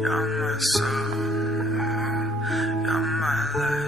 You're my soul, you're my life.